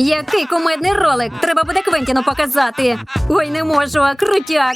Який кумедний ролик! Треба буде Квентіну показати. Ой, не можу, а крутяк.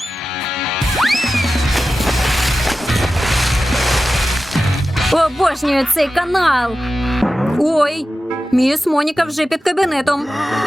Обожнюю цей канал. Ой, міс Моніка вже під кабінетом.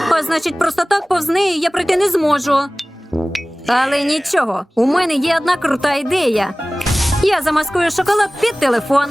А значить, просто так повз неї я пройти не зможу. Але нічого, у мене є одна крута ідея. Я замаскую шоколад під телефон.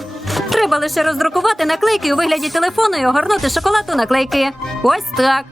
Треба лише роздрукувати наклейки у вигляді телефону і огорнути шоколад у наклейки. Ось так.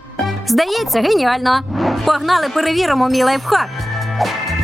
Здається, геніально. Погнали, перевіримо мій лайфхак.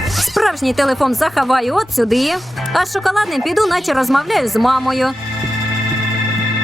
Справжній телефон заховаю от сюди, а з шоколадним піду, наче розмовляю з мамою.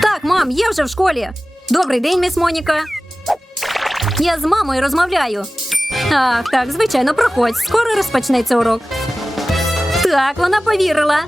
Так, мам, я вже в школі. Добрий день, міс Моніка. Я з мамою розмовляю. Ах, так, звичайно, проходь. Скоро розпочнеться урок. Так, вона повірила.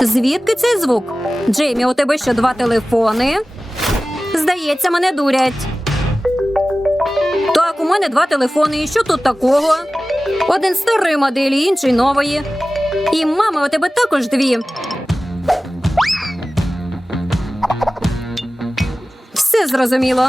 Звідки цей звук? Джеймі, у тебе що два телефони? Здається, мене дурять. Так, у мене два телефони. І що тут такого? Один старої моделі, інший нової. І мами, у тебе також дві. Все зрозуміло.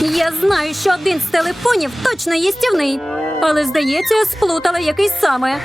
Я знаю, що один з телефонів точно їстівний, але здається, сплутала якийсь саме.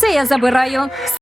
Це я забираю.